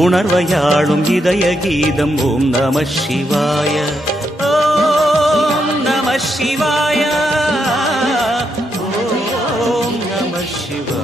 உணர்வையாளும் இதய கீதம் ஓம் நம சிவாய. ஓம் நம சிவாய. ஓம் நம சிவாய.